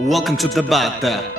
Welcome to Tabata.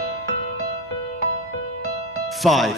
Five,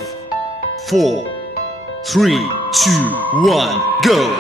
four, three, two, one, go!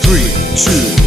Three, two,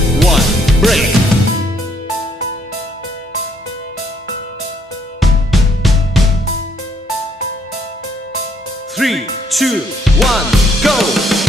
two, one, go!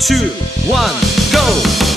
two, one, go!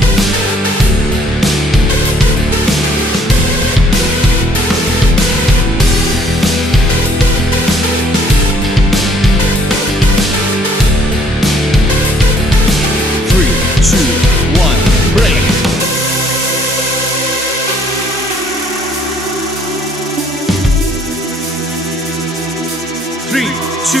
two,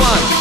one.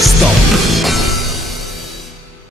Stop.